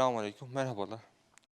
Selamünaleyküm, merhabalar.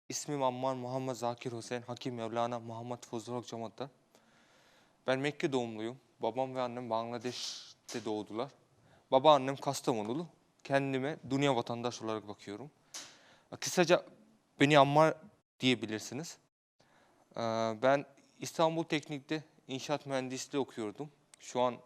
İsmim Ammar Muhammed Zakir Hüseyin Hakim Mevlana Muhammed Fuzul Cemaat'ta. Ben Mekke doğumluyum. Babam ve annem Bangladeş'te doğdular. Baba annem Kastamonulu. Kendime dünya vatandaş olarak bakıyorum. Kısaca beni Ammar diyebilirsiniz. Ee, Ben İstanbul Teknik'te inşaat mühendisliği okuyordum. Şu an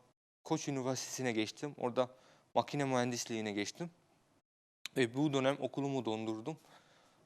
Koç Üniversitesi'ne geçtim. Orada makine mühendisliğine geçtim. Ve bu dönem okulumu dondurdum.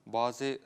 Bazı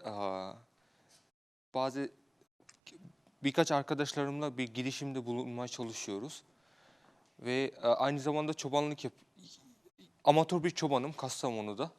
bazı birkaç arkadaşlarımla bir girişimde bulunmaya çalışıyoruz. Ve aynı zamanda çobanlık yap amatör bir çobanım Kastamonu'da.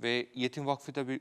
Ve Yetim Vakfı'da bir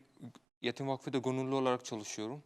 Yetim Vakfı'da gönüllü olarak çalışıyorum.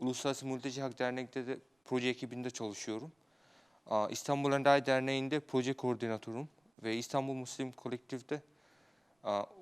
Uluslararası Mülteci Hak Dernek'te de proje ekibinde çalışıyorum. İstanbul Endayi Derneği'nde proje koordinatörüm ve İstanbul Müslim Kolektif'te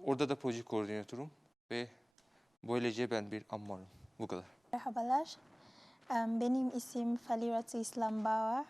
Orada da proje koordinatörüm ve böylece ben bir ammarım. Bu kadar. Merhabalar. Benim isim Faliratu İslam Bawa.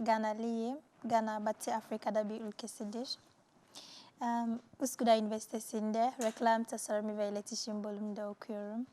Ganalıyım. Gana Batı Afrika'da bir ülkesidir. Üsküdar Üniversitesi'nde reklam tasarımı ve iletişim bölümünde okuyorum.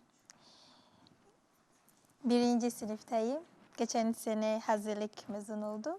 Birinci sınıftayım. Geçen sene hazırlık mezun oldum.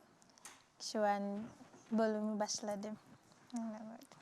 Şu an bölümü başladım. Evet.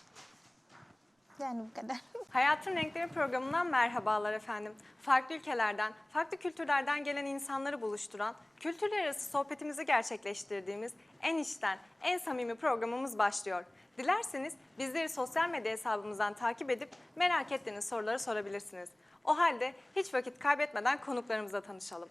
Yani bu kadar. Hayatın Renkleri programından merhabalar efendim. Farklı ülkelerden, farklı kültürlerden gelen insanları buluşturan, kültürler arası sohbetimizi gerçekleştirdiğimiz en içten, en samimi programımız başlıyor. Dilerseniz bizleri sosyal medya hesabımızdan takip edip merak ettiğiniz soruları sorabilirsiniz. O halde hiç vakit kaybetmeden konuklarımızla tanışalım.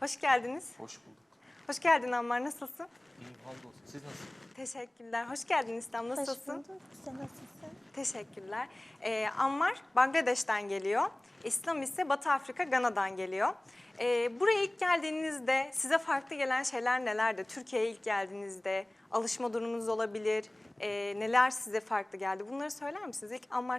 Hoş geldiniz. Hoş bulduk. Hoş geldin Ammar, nasılsın? İyiyim hamdolsun. Siz nasılsınız? Teşekkürler. Hoş geldin İslam, Hoş nasılsın? bulduk. Sen nasılsın? Teşekkürler. Ee, Ammar Bangladeş'ten geliyor. İslam ise Batı Afrika, Gana'dan geliyor. Ee, buraya ilk geldiğinizde size farklı gelen şeyler nelerdi? Türkiye'ye ilk geldiğinizde alışma durumunuz olabilir. Ee, neler size farklı geldi? Bunları söyler misiniz? İlk Ammar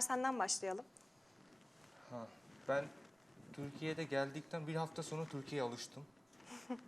senden başlayalım. Ha, ben Türkiye'de geldikten bir hafta sonra Türkiye'ye alıştım.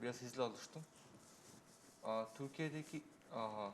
Biraz hızlı alıştım. Aa, Türkiye'deki aa,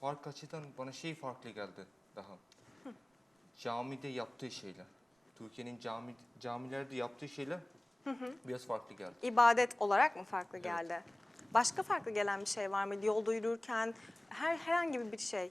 fark açıdan bana şey farklı geldi daha. Camide yaptığı şeyler. Türkiye'nin cami, camilerde yaptığı şeyler biraz farklı geldi. İbadet olarak mı farklı geldi? Başka farklı gelen bir şey var mı? Yolda yürürken her herhangi bir şey.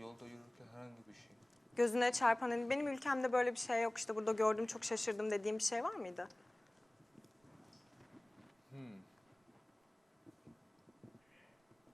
Yolda yürürken herhangi bir şey. Gözüne çarpan hani benim ülkemde böyle bir şey yok işte burada gördüm çok şaşırdım dediğim bir şey var mıydı?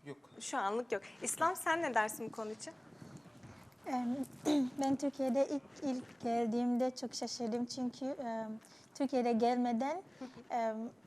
Yok. Şu anlık yok. İslam sen ne dersin bu konu için? Ben Türkiye'de ilk ilk geldiğimde çok şaşırdım çünkü Türkiye'de gelmeden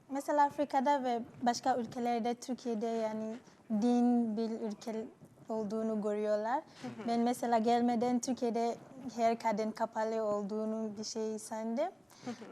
mesela Afrika'da ve başka ülkelerde Türkiye'de yani din bir ülke olduğunu görüyorlar. Ben mesela gelmeden Türkiye'de her kadın kapalı olduğunu bir şey sandım.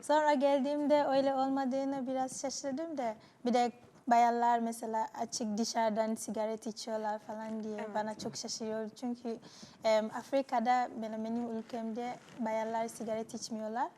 Sonra geldiğimde öyle olmadığını biraz şaşırdım da bir de bayanlar mesela açık dışarıdan sigaret içiyorlar falan diye Evet. bana çok şaşırıyor. Çünkü em, Afrika'da benim, benim ülkemde bayanlar sigaret içmiyorlar.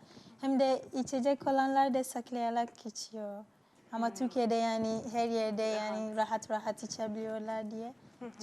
Hem de içecek olanlar da saklayarak içiyor. Ama Türkiye'de yani her yerde yani rahat rahat içebiliyorlar diye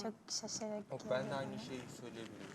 çok şaşırarak Yok, ben de aynı şeyi söyleyebilirim.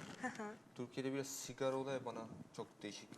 Türkiye'de biraz sigara olayı bana çok değişik.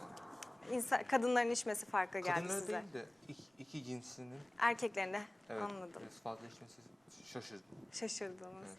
İnsan, kadınların içmesi farklı geldi Kadınlar size. değil de iki, iki cinsinin Erkeklerin de evet, anladım. biraz fazla içmesi şaşırdım. Şaşırdınız.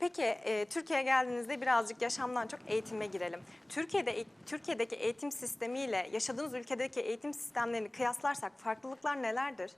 Peki e, Türkiye'ye geldiğinizde birazcık yaşamdan çok eğitime girelim. Türkiye'de Türkiye'deki eğitim sistemiyle yaşadığınız ülkedeki eğitim sistemlerini kıyaslarsak farklılıklar nelerdir?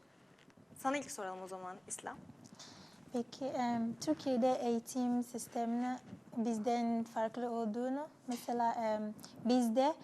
Sana ilk soralım o zaman İslam. Peki em, Türkiye'de eğitim sistemini bizden farklı olduğunu mesela em, bizde e,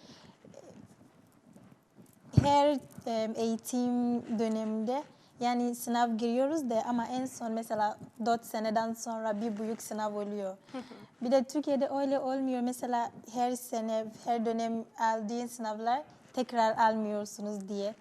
her em, eğitim döneminde yani sınav giriyoruz da ama en son mesela 4 seneden sonra bir büyük sınav oluyor. bir de Türkiye'de öyle olmuyor. Mesela her sene, her dönem aldığın sınavlar tekrar almıyorsunuz diye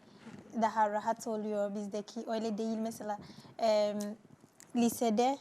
daha rahat oluyor bizdeki. Öyle değil mesela em, lisede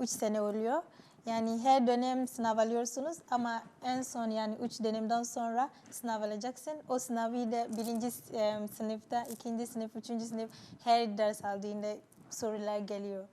3 sene oluyor. Yani her dönem sınav alıyorsunuz ama en son yani 3 dönemden sonra sınav alacaksın. O sınavı da birinci em, sınıfta, ikinci sınıf, üçüncü sınıf her ders aldığında sorular geliyor.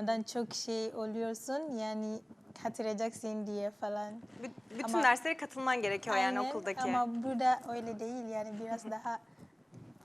Ondan çok şey oluyorsun yani hatırlayacaksın diye falan. B- bütün Ama- derslere katılman gerekiyor yani Aynen, okuldaki. Ama burada öyle değil yani biraz daha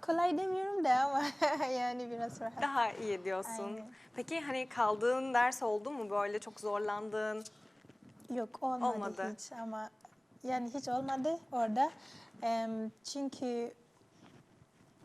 kolay demiyorum da ama yani biraz rahat. Daha iyi diyorsun. Aynen. Peki hani kaldığın ders oldu mu böyle çok zorlandığın? Yok olmadı, Olmadı. hiç ama yani hiç olmadı orada. Çünkü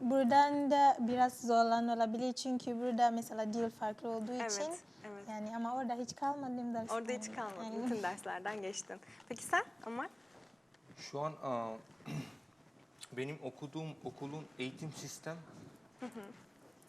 buradan da biraz zorlan olabilir çünkü burada mesela dil farklı olduğu Evet, için. evet. Yani ama orada hiç kalmadım dersten. Orada hiç kalmadın. Yani. Bütün derslerden geçtin. Peki sen Ömer? Şu an aa, benim okuduğum okulun eğitim sistem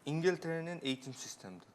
İngiltere'nin eğitim sistemidir.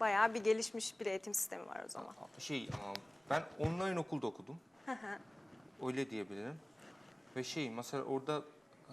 Bayağı bir gelişmiş bir eğitim sistemi var o zaman. Şey, ben online okulda okudum. Öyle diyebilirim. Ve şey, mesela orada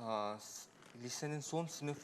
aa, s- lisenin son sınıf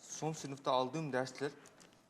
son sınıfta aldığım dersler,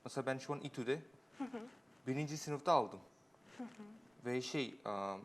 mesela ben şu an İTÜ'de birinci sınıfta aldım. Ve şey, aa,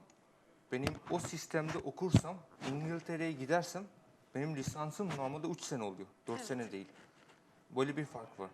benim o sistemde okursam, İngiltere'ye gidersem, benim lisansım normalde 3 sene oluyor, 4 sene değil. Böyle bir fark var.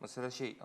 Mesela şey,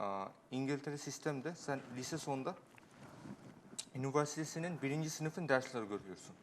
İngiltere sistemde sen lise sonunda üniversitesinin birinci sınıfın dersleri görüyorsun.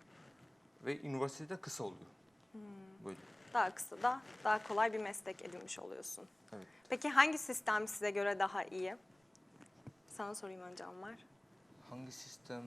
Ve üniversitede kısa oluyor. Böyle. Daha kısa da daha kolay bir meslek edinmiş oluyorsun. Evet. Peki hangi sistem size göre daha iyi? Sana sorayım önce Ömer. Hangi sistem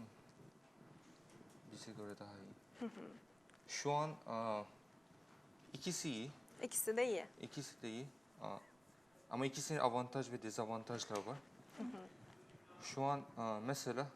bize göre daha iyi? Şu an aa, ikisi iyi, İkisi de iyi. ikisi de iyi. Aa, ama ikisinin avantaj ve dezavantajları var. Şu an aa, mesela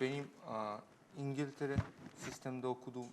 benim aa, İngiltere sistemde okuduğum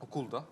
okulda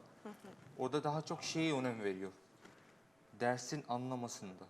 orada daha çok şeye önem veriyor. Dersin anlamasında.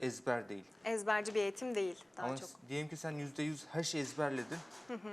Ezber değil. Ezberci bir eğitim değil daha ama çok. diyelim ki sen yüzde yüz her şeyi ezberledin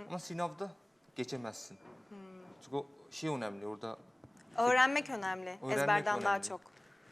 ama sınavda geçemezsin. Çünkü o şey önemli orada. Öğrenmek önemli. Öğrenmek Ezberden daha önemli. çok.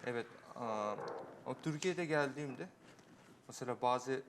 Evet. aa, o Türkiye'de geldiğimde mesela bazı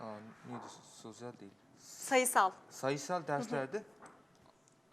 aa, neydi sosyal değil. Sayısal. Sayısal derslerde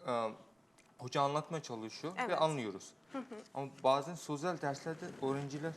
aa, hoca anlatmaya çalışıyor ve Evet. anlıyoruz. Ama bazen sosyal derslerde öğrenciler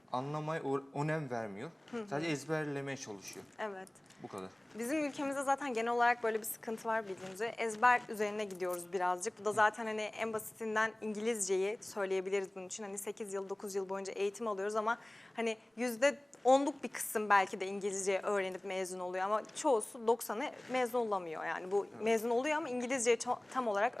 anlamaya önem vermiyor. Sadece ezberlemeye çalışıyor. Evet. Bu kadar. Bizim ülkemizde zaten genel olarak böyle bir sıkıntı var bildiğiniz üzere. Ezber üzerine gidiyoruz birazcık. Bu da zaten hani en basitinden İngilizceyi söyleyebiliriz bunun için. Hani 8 yıl, 9 yıl boyunca eğitim alıyoruz ama hani yüzde onluk bir kısım belki de İngilizce öğrenip mezun oluyor ama çoğusu 90'ı mezun olamıyor. Yani bu mezun oluyor ama İngilizceyi tam olarak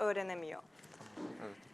öğrenemiyor. Evet.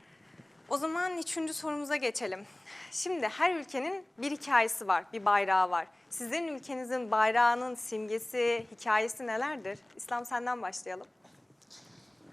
O zaman üçüncü sorumuza geçelim. Şimdi her ülkenin bir hikayesi var, bir bayrağı var. Sizin ülkenizin bayrağının simgesi, hikayesi nelerdir? İslam senden başlayalım.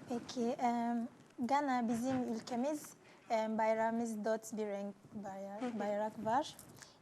Peki em, Gana bizim ülkemiz em, bayrağımız dört bir renk bayrak, bayrak var.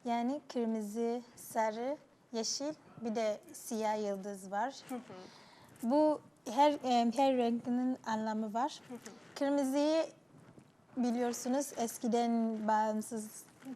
Yani kırmızı, sarı, yeşil bir de siyah yıldız var. Bu her em, her renkinin anlamı var. Kırmızıyı biliyorsunuz eskiden bağımsız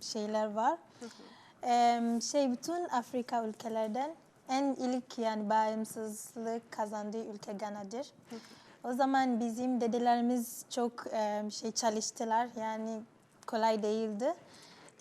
şeyler var. Em, şey bütün Afrika ülkelerden en ilk yani bağımsızlık kazandığı ülke Gana'dır. O zaman bizim dedelerimiz çok em, şey çalıştılar yani kolay değildi.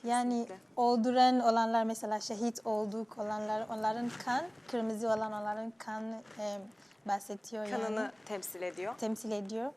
Yani Kesinlikle. öldüren olanlar mesela şehit olduk olanlar onların kan kırmızı olan onların kan em, bahsediyor yani Kanını temsil ediyor. temsil ediyor.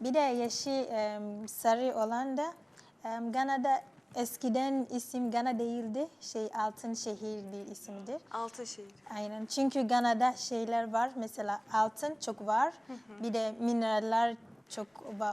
Bir de yeşil em, sarı olan da em, Gana'da eskiden isim Gana değildi. Şey altın şehir bir isimdir. Altınşehir. Aynen. Çünkü Gana'da şeyler var. Mesela altın çok var. Bir de mineraller çok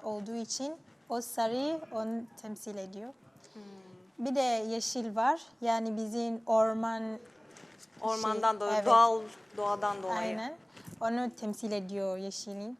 olduğu için o sarı onu temsil ediyor. Bir de yeşil var. Yani bizim orman Ormandan Şey, dolayı, evet. doğal doğadan dolayı. Aynen. Onu temsil ediyor yeşilin.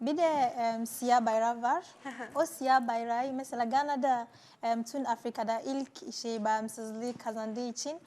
Bir de em, siyah bayrağı var. o siyah bayrağı mesela Gana'da em, tüm Afrika'da ilk şey bağımsızlığı kazandığı için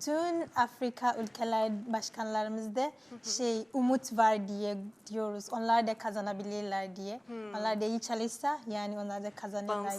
tüm Afrika ülkeler başkanlarımızda şey umut var diye diyoruz. Onlar da kazanabilirler diye. Onlar da iyi çalışsa yani onlar da kazanırlar diye.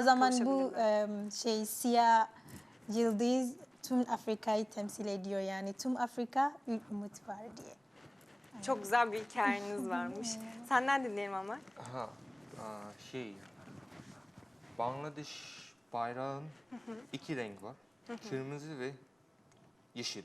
O zaman bu em, şey siyah yıldız tüm Afrika'yı temsil ediyor yani tüm Afrika umut var diye. Çok güzel bir hikayeniz varmış. Senden dinleyelim ama. Aha, aa, şey, Bangladeş bayrağın iki renk var. Kırmızı ve yeşil.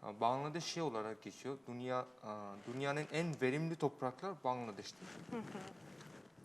Ha, Bangladeş şey olarak geçiyor. Dünya aa, dünyanın en verimli topraklar Bangladeş'tir.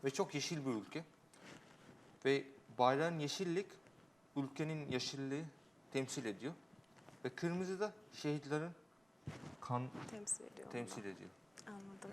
Ve çok yeşil bir ülke. Ve bayrağın yeşillik ülkenin yeşilliği temsil ediyor. Ve kırmızı da şehitlerin kan Temsil ediyor. temsil ediyor. Anladım.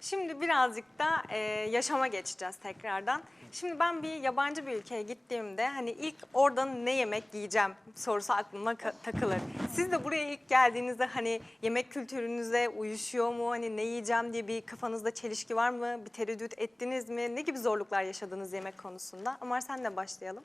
Şimdi birazcık da e, yaşama geçeceğiz tekrardan. Şimdi ben bir yabancı bir ülkeye gittiğimde hani ilk oradan ne yemek yiyeceğim sorusu aklıma takılır. Siz de buraya ilk geldiğinizde hani yemek kültürünüze uyuşuyor mu? Hani ne yiyeceğim diye bir kafanızda çelişki var mı? Bir tereddüt ettiniz mi? Ne gibi zorluklar yaşadınız yemek konusunda? Amar senle başlayalım.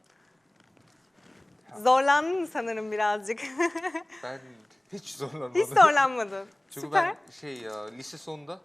Zorlandın mı sanırım birazcık? Ben hiç zorlanmadım. Hiç zorlanmadın. Çünkü Süper. ben şey ya, lise sonunda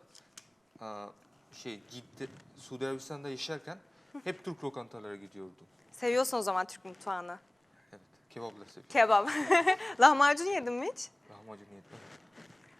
aa, şey gitti Suudi Arabistan'da yaşarken hep Türk lokantalara gidiyordum. Seviyorsun o zaman Türk mutfağını. Evet, kebapla seviyorum. Kebap. Lahmacun yedin mi hiç? Lahmacun yedim.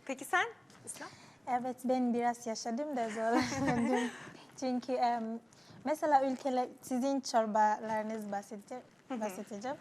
Peki sen? İslam? Evet ben biraz yaşadım da zorlandım. Çünkü em, mesela ülkeler sizin çorbalarınız bahsede, bahsedeceğim.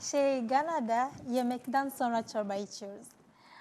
Şey Gana'da yemekten sonra çorba içiyoruz.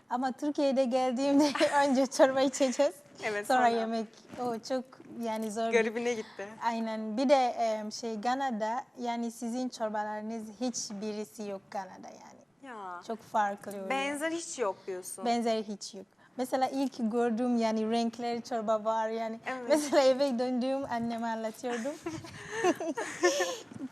Ama Türkiye'de geldiğimde önce çorba içeceğiz. Evet, sonra, sonra. yemek. O çok yani zor. Garibine gitti. Aynen. Bir de şey Gana'da yani sizin çorbalarınız hiçbirisi yok Gana'da yani. Ya. Çok farklı. oluyor. Benzer hiç yok diyorsun. Benzeri hiç yok. Mesela ilk gördüğüm yani renkleri çorba var yani. Evet. Mesela eve döndüğüm anneme anlatıyordum.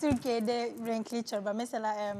Türkiye'de renkli çorba. Mesela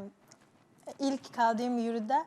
ilk kaldığım yurda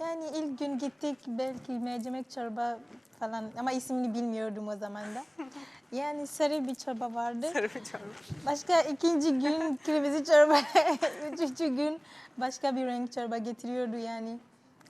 yani ilk gün gittik belki mercimek çorba falan ama ismini bilmiyordum o zaman da. Yani sarı bir çorba vardı. Sarı bir çorba. Başka ikinci gün kırmızı çorba, üçüncü gün başka bir renk çorba getiriyordu yani.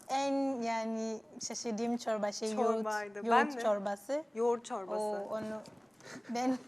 En yani şaşırdığım çorba şey yoğurt, Çorbaydı. Ben yoğurt de. çorbası. Yoğurt çorbası. O onu ben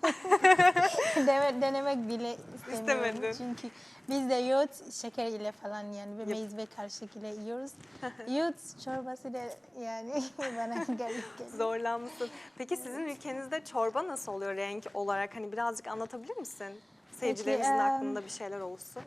deme- denemek bile istemiyorum. İstemedin. Çünkü biz de yoğurt şeker ile falan yani ve meyve karışık ile yiyoruz. yoğurt çorbası da yani bana garip geliyor. Zorlanmışsın. Peki sizin ülkenizde çorba nasıl oluyor renk olarak? Hani birazcık anlatabilir misin? Seyircilerimizin em, aklında bir şeyler olsun.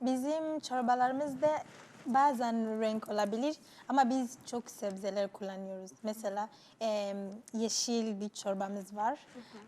Bizim çorbalarımızda bazen renk olabilir ama biz çok sebzeler kullanıyoruz. Mesela em, yeşil bir çorbamız var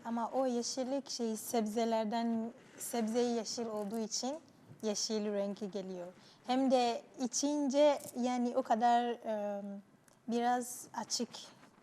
ama o yeşillik şey sebzelerden sebze yeşil olduğu için yeşil rengi geliyor. Hem de içince yani o kadar em, biraz açık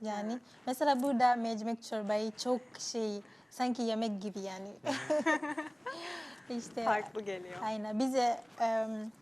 yani. Mesela burada mercimek çorbayı çok şey sanki yemek gibi yani. işte Farklı geliyor. Aynen. Bize em,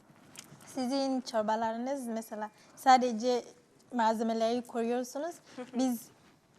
sizin çorbalarınız mesela sadece malzemeleri koyuyorsunuz. Biz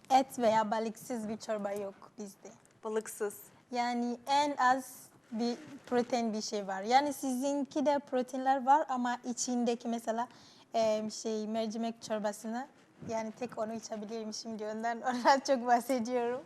et veya balıksız bir çorba yok bizde. Balıksız. Yani en az bir protein bir şey var. Yani sizinki de proteinler var ama içindeki mesela em, şey mercimek çorbasını yani tek onu içebilirim şimdi ondan ondan çok bahsediyorum.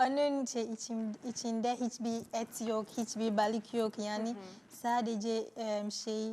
Onun şey için, içinde hiçbir et yok, hiçbir balık yok yani sadece em, şey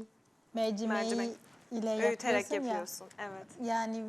mercimeği Mercimek. ile Öğüterek yapıyorsun ya. yapıyorsun. Evet. Yani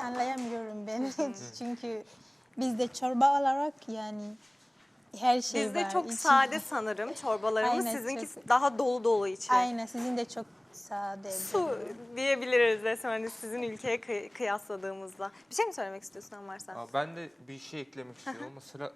anlayamıyorum ben çünkü bizde çorba olarak yani her şey Bizde var. çok İçin- sade sanırım çorbalarımız. Aynen, Sizinki çok- daha dolu dolu içi. Aynen sizin de çok sade. Su diyebiliriz resmen hani sizin ülkeye kıy- kıyasladığımızda. Bir şey mi söylemek istiyorsun Anvar sen? Aa, ben de bir şey eklemek istiyorum. Mesela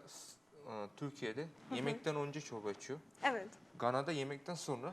aa, Türkiye'de yemekten önce çorba içiyor. Evet. Gana'da yemekten sonra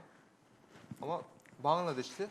ama Bangladeş'te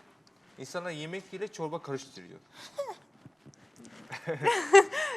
insanlar yemek ile çorba karıştırıyor.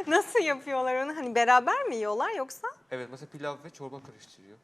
Nasıl yapıyorlar onu? Hani beraber mi yiyorlar yoksa? Evet mesela pilav ve çorba karıştırıyor.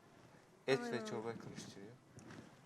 Et ve çorba karıştırıyor.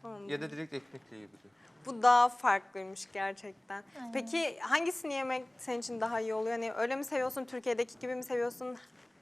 Hmm. Ya da direkt ekmekle yiyebiliyor. Bu daha farklıymış gerçekten. Aynen. Peki hangisini yemek senin için daha iyi oluyor? Hani öyle mi seviyorsun, Türkiye'deki gibi mi seviyorsun?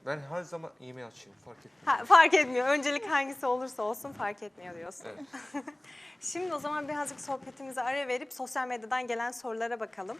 Ben her zaman yemeği açıyorum fark etmiyor. Ha, fark etmiyor. Öncelik hangisi olursa olsun fark etmiyor diyorsun. Evet. Şimdi o zaman birazcık sohbetimize ara verip sosyal medyadan gelen sorulara bakalım.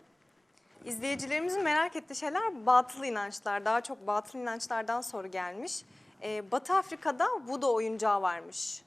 İzleyicilerimizin merak ettiği şeyler batıl inançlar. Daha çok batıl inançlardan soru gelmiş. Ee, Batı Afrika'da Voodoo oyuncağı varmış.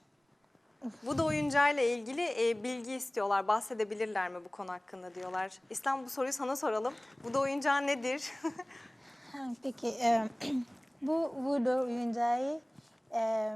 Voodoo oyuncağıyla ilgili e, bilgi istiyorlar. Bahsedebilirler mi bu konu hakkında diyorlar. İslam bu soruyu sana soralım. Voodoo oyuncağı nedir? Ha, Peki e, bu voodoo oyuncağı e,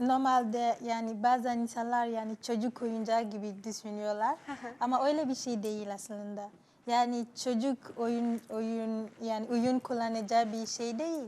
normalde yani bazen insanlar yani çocuk oyuncağı gibi düşünüyorlar ama öyle bir şey değil aslında. Yani çocuk oyun oyun yani oyun kullanacağı bir şey değil.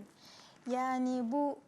Yani bu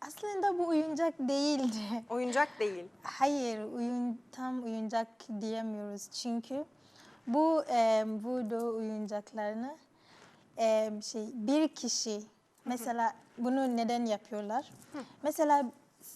aslında bu oyuncak değildi. Oyuncak değil. Hayır, oyun tam oyuncak diyemiyoruz çünkü bu e, voodoo oyuncaklarını e, şey bir kişi mesela bunu neden yapıyorlar? Mesela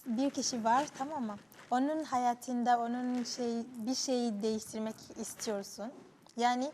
bir kişi var tamam mı? Onun hayatında onun şey bir şeyi değiştirmek istiyorsun. Yani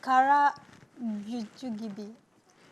kara büyücü gibi.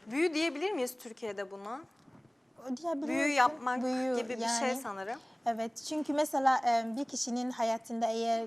Büyü diyebilir miyiz Türkiye'de buna? Büyü yapmak Büyü, gibi bir şey yani. sanırım. Evet çünkü mesela e, bir kişinin hayatında eğer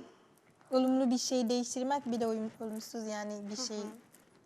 olumlu bir şey değiştirmek bir de uyum- olumsuz yani bir şey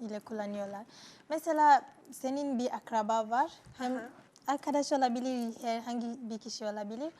ile kullanıyorlar. Mesela senin bir akraba var. Hem arkadaş olabilir, herhangi bir kişi olabilir.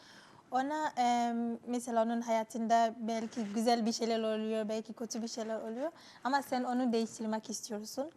Ona e, mesela onun hayatında belki güzel bir şeyler oluyor, belki kötü bir şeyler oluyor. Ama sen onu değiştirmek istiyorsun.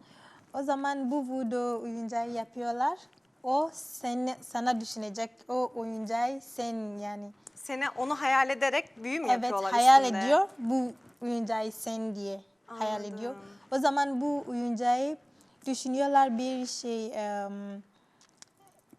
O zaman bu voodoo oyuncağı yapıyorlar. O sen, sana düşünecek. O oyuncağı sen yani. Seni onu hayal ederek büyü mü Evet yapıyorlar hayal üstünde? ediyor. Bu oyuncağı sen diye hayal ediyor. O zaman bu oyuncağı düşünüyorlar bir şey em,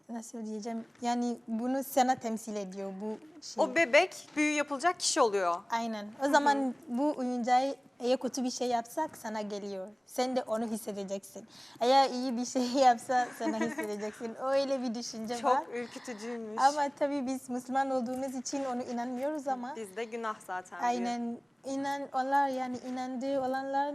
nasıl diyeceğim yani bunu sana temsil ediyor bu şey. O bebek büyü yapılacak kişi oluyor. Aynen. O zaman bu oyuncağı eğer kötü bir şey yapsak sana geliyor. Sen de onu hissedeceksin. Eğer iyi bir şey yapsa sana hissedeceksin. Öyle bir düşünce var. Çok ürkütücüymüş. Ama tabii biz Müslüman olduğumuz için onu inanmıyoruz ama. Bizde günah zaten. Aynen inan onlar yani inandığı olanlar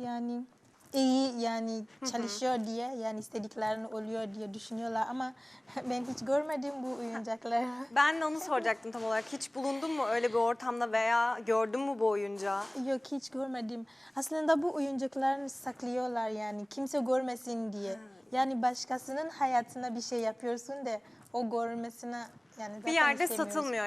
yani iyi yani çalışıyor diye yani istediklerini oluyor diye düşünüyorlar ama ben hiç görmedim bu oyuncakları. Ben de onu soracaktım tam olarak. Hiç bulundun mu öyle bir ortamda veya gördün mü bu oyuncağı? Yok hiç görmedim. Aslında bu oyuncaklarını saklıyorlar yani kimse görmesin diye. Yani başkasının hayatına bir şey yapıyorsun da o görmesine yani zaten Bir yerde istemiyoruz. satılmıyor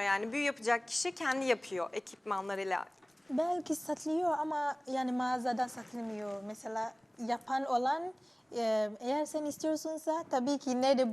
yani. Büyü yapacak kişi kendi yapıyor ekipmanlarıyla. Belki satılıyor ama yani mağazada satılmıyor. Mesela yapan olan e, eğer sen istiyorsunsa tabii ki nerede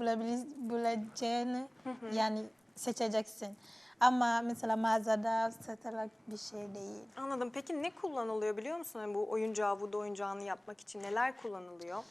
bulacağını yani seçeceksin. Ama mesela mağazada satılacak bir şey değil. Anladım. Peki ne kullanılıyor biliyor musun? Yani bu oyuncağı, bu oyuncağını yapmak için neler kullanılıyor?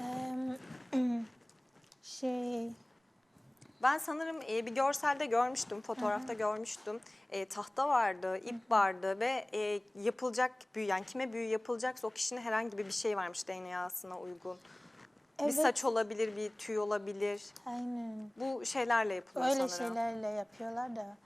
Em, şey Ben sanırım e, bir görselde görmüştüm, fotoğrafta görmüştüm. E, tahta vardı, ip vardı ve e, yapılacak büyü, yani kime büyü yapılacaksa o kişinin herhangi bir şey varmış DNA'sına uygun. Bir Evet. saç olabilir, bir tüy olabilir. aynen. Bu şeylerle yapılıyor Öyle sanırım. şeylerle yapıyorlar da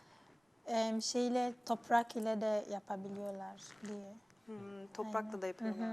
em, şeyle toprak ile de yapabiliyorlar diye. Hmm, toprakla da yapıyorlar.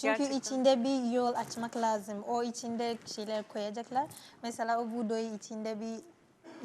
Çünkü Gerçekten. içinde bir yol açmak lazım. O içinde şeyler koyacaklar. Mesela o buğdayı içinde bir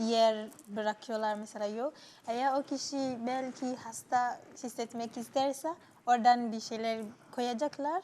yer bırakıyorlar mesela yol. Eğer o kişi belki hasta hissetmek isterse oradan bir şeyler koyacaklar.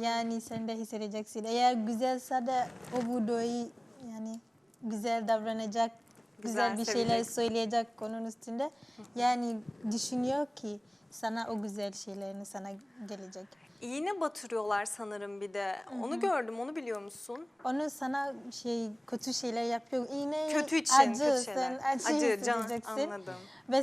Yani sen de hissedeceksin. Eğer güzelse de o buğdayı yani güzel davranacak, güzel, Güzel bir şeyler sevecek. söyleyecek onun üstünde. Yani düşünüyor ki sana o güzel şeylerini sana gelecek. İğne batırıyorlar sanırım bir de. Onu gördüm, onu biliyor musun? Onu sana şey kötü şeyler yapıyor. İğne Kötü için, acı, kötü sen acı, Acı, can, hissedeceksin. anladım. Ve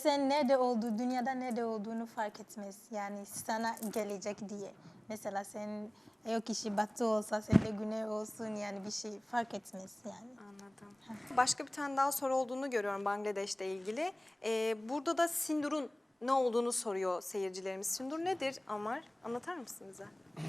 sen nerede olduğu, dünyada nerede olduğunu fark etmez. Yani sana gelecek diye. Mesela sen e, o kişi batı olsa, sen de güney olsun yani bir şey fark etmez yani. Anladım. Başka bir tane daha soru olduğunu görüyorum Bangladeş'le ilgili. Ee, burada da sindurun ne olduğunu soruyor seyircilerimiz. Sindur nedir Amar? Anlatar mısın bize?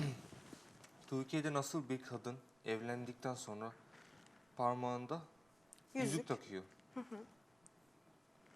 Türkiye'de nasıl bir kadın evlendikten sonra parmağında yüzük, Yüzük. takıyor.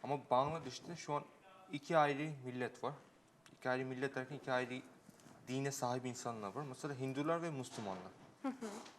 Ama Bangladeş'te şu an iki ayrı millet var. İki ayrı millet derken iki ayrı dine sahip insanlar var. Mesela Hindular ve Müslümanlar.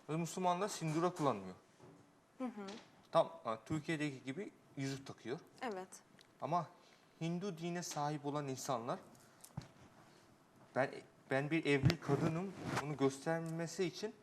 ve Müslümanlar sindura kullanmıyor. Tam ha, Türkiye'deki gibi yüzük takıyor. Evet. Ama Hindu dine sahip olan insanlar ben ben bir evli kadınım bunu göstermesi için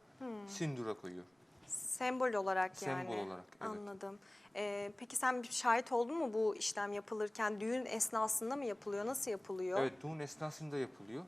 sindura koyuyor. Sembol olarak Sembol yani. olarak, evet. Anladım. Ee, peki sen bir şahit oldun mu bu işlem yapılırken? Düğün esnasında mı yapılıyor? Nasıl yapılıyor? Evet düğün esnasında yapılıyor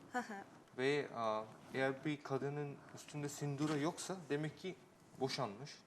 ve aa, eğer bir kadının üstünde sindura yoksa demek ki boşanmış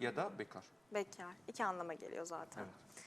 ya da bekar. Bekar. İki anlama geliyor zaten. Evet.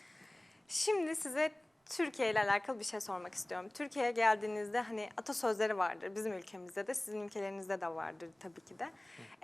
Şimdi size Türkiye ile alakalı bir şey sormak istiyorum. Türkiye'ye geldiğinizde hani atasözleri vardır. Bizim ülkemizde de sizin ülkelerinizde de vardır tabii ki de.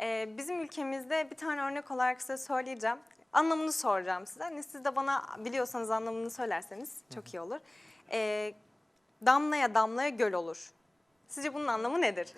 Ee, bizim ülkemizde bir tane örnek olarak size söyleyeceğim. Anlamını soracağım size. Hani siz de bana biliyorsanız anlamını söylerseniz çok iyi olur. Ee, damlaya damlaya göl olur. Sizce bunun anlamı nedir?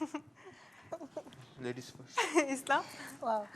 Ladies first. İslam? Wow.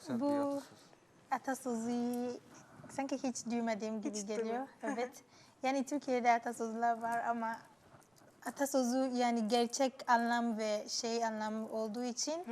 Sen Bu- atasözü. Sanki hiç duymadığım gibi Hiç geliyor. Evet. Yani Türkiye'de atasözler var ama atasözü yani gerçek anlam ve şey anlam olduğu için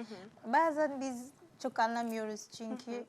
bazen biz çok anlamıyoruz çünkü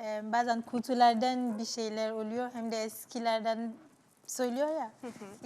e, bazen kültürlerden bir şeyler oluyor hem de eskilerden söylüyor ya.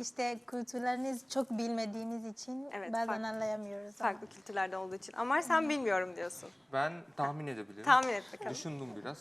İşte kültürleriniz çok bilmediğimiz için Evet, bazen farklı- anlayamıyoruz. ama. Farklı kültürlerden olduğu için. Ama sen bilmiyorum diyorsun. Ben tahmin edebilirim. Tahmin et bakalım. Düşündüm biraz.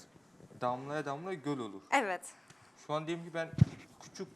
Damlaya damlaya göl olur. Evet. Şu an diyelim ki ben küçük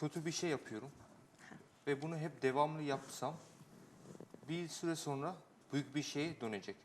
kötü bir şey yapıyorum. Ve bunu hep devamlı yapsam bir süre sonra büyük bir şeye dönecek.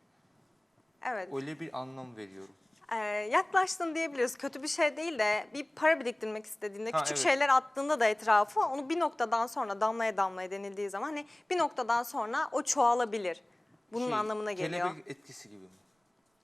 Evet. Öyle bir anlam veriyorum. Ee, yaklaştın diyebiliriz. Kötü bir şey değil de bir para biriktirmek istediğinde, Ha, küçük evet. şeyler attığında da etrafa onu bir noktadan sonra damlaya damlaya denildiği zaman hani bir noktadan sonra o çoğalabilir. Bunun Şey, anlamına geliyor. Kelebek etkisi gibi mi?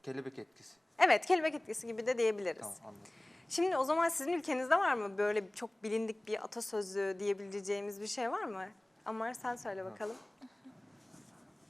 Kelebek etkisi. Evet, kelebek etkisi gibi de diyebiliriz. Tamam anladım. Şimdi o zaman sizin ülkenizde var mı böyle çok bilindik bir atasözü diyebileceğimiz bir şey var mı? Amar sen söyle bakalım.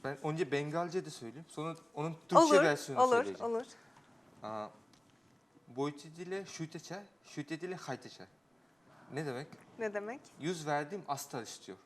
Ben önce Bengalce de söyleyeyim. Sonra onun Türkçe olur, versiyonu olur, söyleyeceğim. olur. Aa, boyutu dile şute çay, şute dile hayte çay. Ne demek? Ne demek? Yüz verdiğim astar istiyor.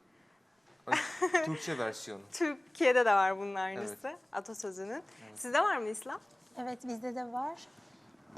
Türkçe versiyonu. Türkiye'de de var bunun aynısı atasözünün. Sizde var mı İslam? Evet bizde de var.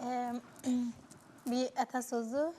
Ee, bir atasözü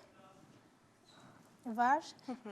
var.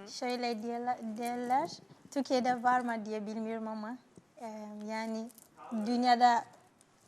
Şöyle diyorlar, derler. Türkiye'de var mı diye bilmiyorum ama e, yani dünyada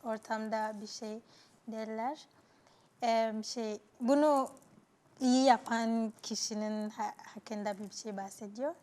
ortamda bir şey derler. Ee, şey bunu iyi yapan kişinin ha- hakkında bir şey bahsediyor.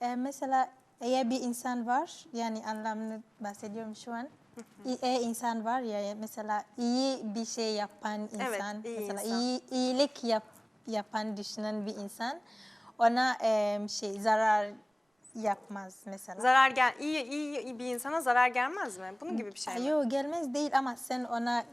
Ee, mesela eğer bir insan var, yani anlamını bahsediyorum şu an. Eğer insan var ya mesela iyi bir şey yapan insan, Evet, iyi mesela insan. iyi iyilik yap, yapan düşünen bir insan ona em, şey zarar yapmaz mesela. Zarar gel iyi, iyi iyi bir insana zarar gelmez mi? Bunun gibi bir şey mi? Yok gelmez değil ama sen ona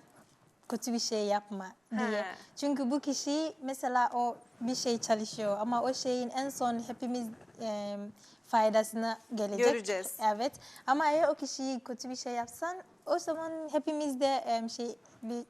kötü bir şey yapma diye. He. Çünkü bu kişi mesela o bir şey çalışıyor ama o şeyin en son hepimiz e, faydasına gelecek. Göreceğiz. Evet. Ama eğer o kişiyi kötü bir şey yapsan o zaman hepimiz de şey bir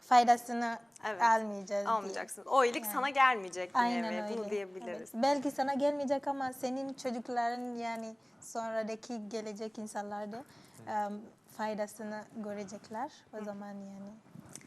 faydasını Evet. almayacağız. diye. Almayacaksınız. O iyilik sana gelmeyecek bir Aynen nevi. öyle. Bunu diyebiliriz. Evet. Belki sana gelmeyecek ama senin çocukların yani sonradaki gelecek insanlar da em, faydasını görecekler o zaman yani.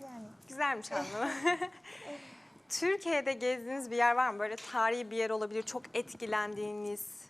Yani Güzelmiş anlamı. Türkiye'de gezdiğiniz bir yer var mı? Böyle tarihi bir yer olabilir, çok etkilendiğiniz.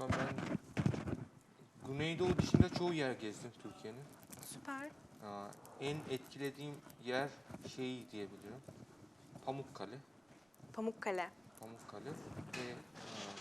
Şu an ben Güneydoğu dışında çoğu yer gezdim Türkiye'nin. Süper. Aa, en etkilediğim yer şey diyebilirim. Pamukkale. Pamukkale. Pamukkale ve aa,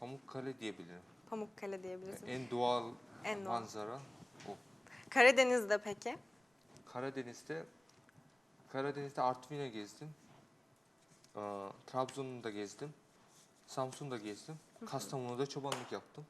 Pamukkale diyebilirim. Pamukkale diyebiliriz. En doğal En doğal. manzara o. Karadeniz'de peki? Karadeniz'de Karadeniz'de Artvin'e gezdim. Aa, Trabzon'u da gezdim. Samsun'da gezdim. Kastamonu'da çobanlık yaptım.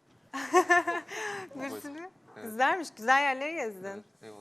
Bir Evet. sürü. Evet. Güzelmiş, güzel yerleri gezdin. Evet, eyvallah.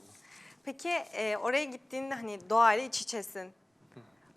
Peki e, oraya gittiğinde hani doğayla iç içesin.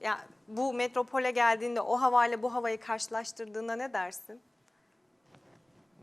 Ya bu metropole geldiğinde o havayla bu havayı karşılaştırdığında ne dersin?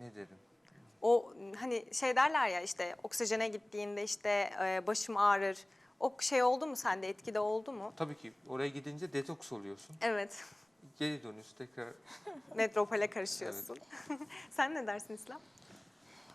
Ne dedim? O hani şey derler ya işte oksijene gittiğinde işte e, başım ağrır. O şey oldu mu sende etkide oldu mu? Tabii ki oraya gidince detoks oluyorsun. Evet. Geri dönüyorsun tekrar. Metropole karışıyorsun. Sen ne dersin İslam?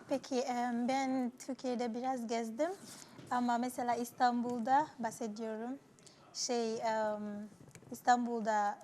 Peki ben Türkiye'de biraz gezdim ama mesela İstanbul'da bahsediyorum. Şey İstanbul'da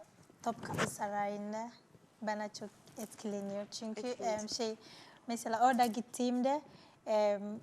Topkapı Sarayı'nda bana çok etkileniyor. Çünkü Etkileyici. şey mesela orada gittiğimde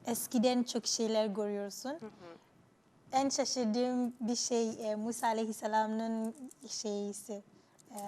eskiden çok şeyler görüyorsun. En şaşırdığım bir şey e, Musa Aleyhisselam'ın şeyisi. E,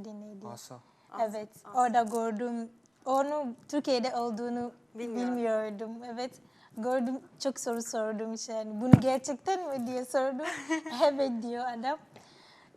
adı neydi? Asa. Evet, orada gördüm. Onu Türkiye'de olduğunu Bilmiyorum. bilmiyordum. Evet, gördüm. Çok soru sordum işte. Yani bunu gerçekten mi diye sordum. evet diyor adam.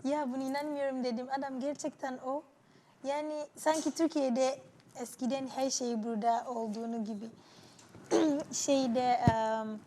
Ya bunu inanmıyorum dedim. Adam gerçekten o. Yani sanki Türkiye'de eskiden her şey burada olduğunu gibi. Şeyde em,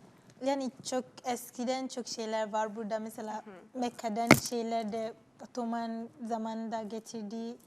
yani çok eskiden çok şeyler var burada. Mesela Mekke'den şeyler de Ottoman zamanında getirdiği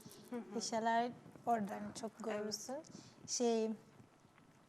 eşyalar oradan çok görürsün. Şey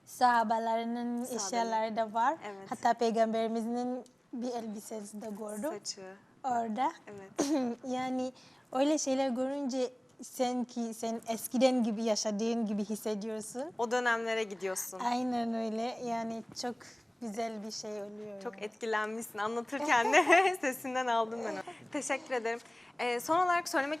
sahabalarının Sahabeler. eşyaları da var. Evet. Hatta peygamberimizin bir elbisesi de gördüm Saçı. orada. Evet. yani öyle şeyler görünce sen ki sen eskiden gibi yaşadığın gibi hissediyorsun. O dönemlere gidiyorsun. Aynen öyle. Yani çok güzel bir şey oluyor. Çok etkilenmişsin anlatırken de sesinden aldım ben onu. Teşekkür ederim. Ee, son olarak söylemek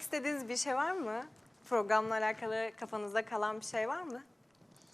istediğiniz bir şey var mı? Programla alakalı kafanızda kalan bir şey var mı?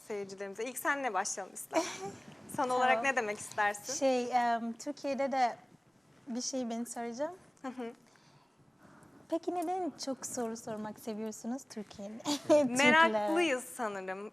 Seyircilerimize. İlk senle başlayalım istersen. Son olarak ne demek istersin? Şey, em, Türkiye'de de bir şey ben soracağım. Peki neden çok soru sormak seviyorsunuz Türkiye'de? Meraklıyız sanırım.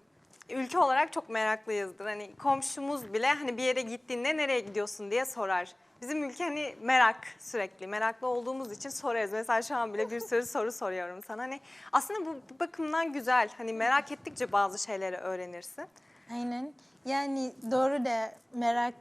Ülke olarak çok meraklıyızdır. Hani komşumuz bile hani bir yere gittiğinde nereye gidiyorsun diye sorar. Bizim ülke hani merak sürekli. Meraklı olduğumuz için sorarız. Mesela şu an bile bir sürü soru soruyorum sana. Hani aslında bu, bu bakımdan güzel. Hani merak ettikçe bazı şeyleri öğrenirsin. Aynen. Yani doğru da merak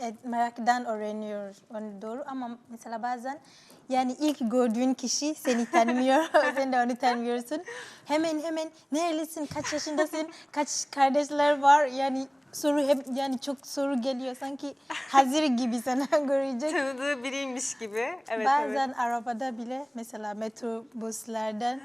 et, meraktan öğreniyor onu doğru ama mesela bazen yani ilk gördüğün kişi seni tanımıyor, sen de onu tanımıyorsun. Hemen hemen nerelisin, kaç yaşındasın, kaç kardeşler var yani soru hep yani çok soru geliyor sanki hazır gibi sana görecek. Tanıdığı biriymiş gibi. Evet, Bazen evet. arabada bile mesela metrobüslerden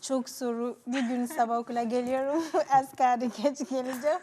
çok soru bir gün sabah okula geliyorum kaldı geç geleceğim.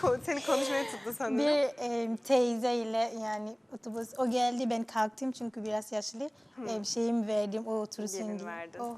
Seni konuşmaya tuttu sanırım. Bir e, teyze ile yani otobüs o geldi ben kalktım çünkü biraz yaşlı. E, bir şeyimi verdim o otursun Gelin diye. verdin. O,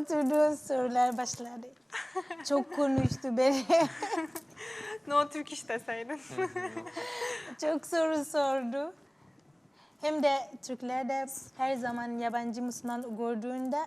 oturduğu sorular başladı. Çok konuştu beni. No Türk iş deseydin. Çok soru sordu. Hem de Türkler de her zaman yabancı Müslüman gördüğünde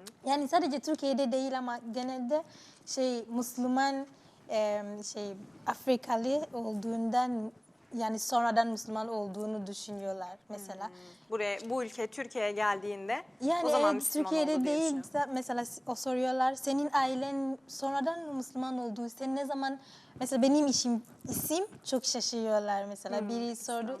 yani sadece Türkiye'de değil ama genelde şey Müslüman e, şey Afrikalı olduğundan yani sonradan Müslüman olduğunu düşünüyorlar mesela. Buraya bu ülke Türkiye'ye geldiğinde Yani o zaman evet, Müslüman Türkiye'de oldu diye değil mesela o soruyorlar senin ailen sonradan Müslüman oldu sen ne zaman mesela benim işim isim çok şaşırıyorlar mesela. Hmm, biri sordu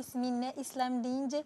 ismin ne? İslam deyince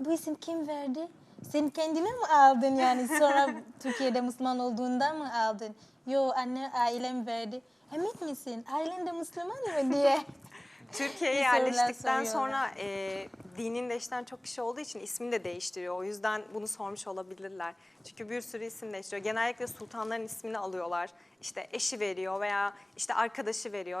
bu isim kim verdi? Sen kendine mi aldın yani? Sonra Türkiye'de Müslüman olduğundan mı aldın? Yo anne ailem verdi. Emin misin? Ailen de Müslüman mı? diye Türkiye'ye Bir yerleştikten soruyorlar. sonra e, dinin değiştiren çok kişi olduğu için ismini de değiştiriyor. O yüzden bunu sormuş olabilirler. Çünkü bir sürü isim değiştiriyor. Genellikle sultanların ismini alıyorlar. İşte eşi veriyor veya işte arkadaşı veriyor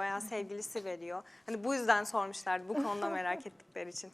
veya sevgilisi veriyor. Hani bu yüzden sormuşlar bu konuda merak ettikleri için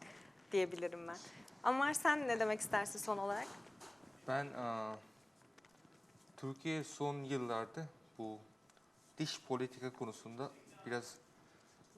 diyebilirim ben. Ama sen ne demek istersin son olarak? Ben eee, Türkiye son yıllarda bu dış politika konusunda biraz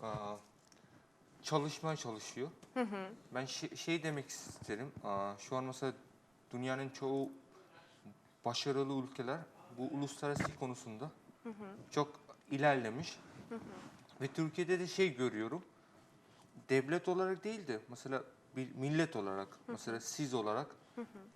eee, çalışmaya çalışıyor. Ben şey, şey demek isterim. eee, şu an mesela dünyanın çoğu başarılı ülkeler bu uluslararası konusunda çok ilerlemiş. Ve Türkiye'de de şey görüyorum. Devlet olarak değil de mesela bir millet olarak, mesela siz olarak,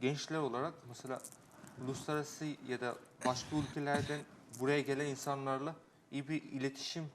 gençler olarak mesela uluslararası ya da başka ülkelerden buraya gelen insanlarla iyi bir iletişim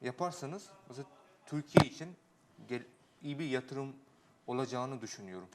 yaparsanız mesela Türkiye için iyi bir yatırım olacağını düşünüyorum.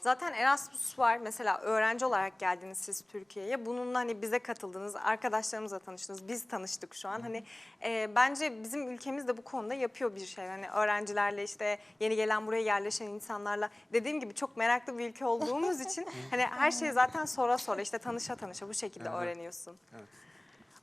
Zaten Erasmus var. Mesela öğrenci olarak geldiniz siz Türkiye'ye. Bununla hani bize katıldınız, arkadaşlarımızla tanıştınız. Biz tanıştık şu an. Hani e, bence bizim ülkemiz de bu konuda yapıyor bir şey. Hani öğrencilerle işte yeni gelen buraya yerleşen insanlarla dediğim gibi çok meraklı bir ülke olduğumuz için hani her şeyi zaten sonra sonra işte tanışa tanışa bu şekilde Evet. öğreniyorsun. Evet.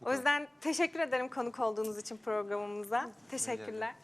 O yüzden teşekkür ederim konuk olduğunuz için programımıza. Teşekkürler.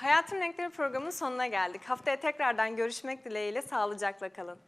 Hayatın Renkleri programının sonuna geldik. Haftaya tekrardan görüşmek dileğiyle sağlıcakla kalın.